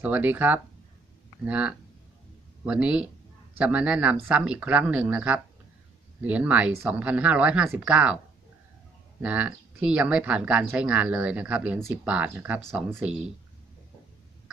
สวัสดีครับนะฮะวันนี้จะมาแนะนำซ้ำอีกครั้งหนึ่งนะครับ เหรียญใหม่ 2559นะฮะที่ยังไม่ผ่านการใช้งานเลยนะครับ เหรียญ10 บาทนะครับสองสี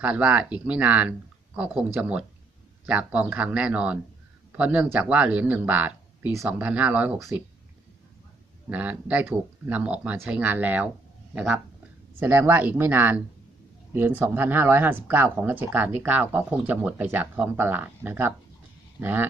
คาดว่าอีกไม่นานก็คงจะหมดจากกองคลังแน่นอน เพราะเนื่องจากว่าเหรียญ1บาทปี 2560นะได้ถูกนำออกมาใช้งานแล้วนะครับ แสดงว่าอีกไม่นาน เหรียญ 2,559 ของรัชกาลที่ 9 ก็คงจะหมดไปจากท้องตลาดนะครับนะฮะ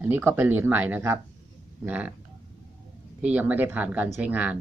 อันนี้ก็เป็นเหรียญใหม่นะครับนะที่ยังไม่ได้ผ่านการใช้งาน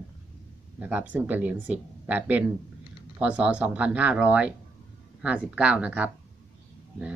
นะครับ ซึ่งเป็นเหรียญ 10 แต่เป็นพศ 2,559 นะครับนะ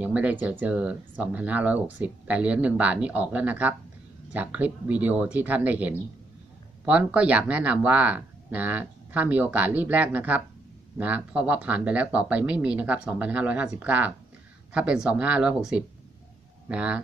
ยังไม่ได้เจอเจอ 2,560 แต่เหรียญ1บาทนี้ออกแล้วนะครับ จากคลิปวิดีโอที่ท่านได้เห็น เพราะก็อยากแนะนำว่านะถ้ามีโอกาสรีบแรกนะครับ นะเพราะว่าผ่านไปแล้วต่อไปไม่มีนะครับ 2,559 ถ้าเป็น 2,560 นะ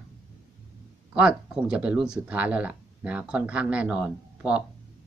ก็คงจะเป็นรุ่นสุดท้ายแล้วล่ะนะค่อนข้างแน่นอน เพราะ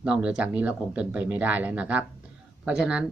นอกเหนือจากนี้แล้วคงเป็นไปไม่ได้แล้วนะครับ เพราะฉะนั้น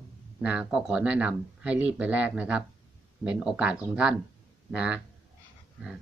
นะก็ขอแนะนำให้รีบไปแลกนะครับเป็นโอกาสของท่านนะ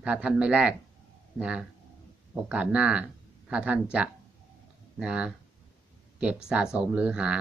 ถ้าท่านไม่แลกนะโอกาสหน้าถ้าท่านจะนะเก็บสะสมหรือหา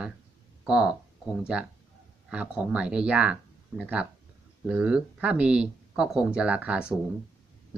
ก็คงจะ หาของใหม่ได้ยากนะครับ หรือถ้ามีก็คงจะราคาสูง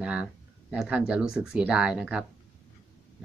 นะแล้วท่านจะรู้สึกเสียดายนะครับ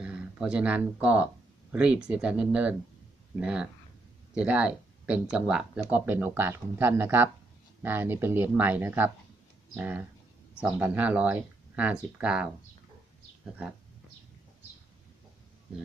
นะเพราะฉะนั้นก็รีบเสียแต่เนิ่นๆนะจะได้เป็นจังหวะแล้วก็เป็นโอกาสของท่านนะครับนะนี่เป็นเหรียญใหม่นะครับนะ2,559 นะครับนะ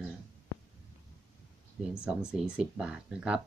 เหรียญสองสีสิบบาทนะครับ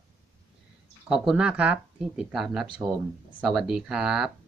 ขอบคุณมากครับที่ติดตามรับชม สวัสดีครับ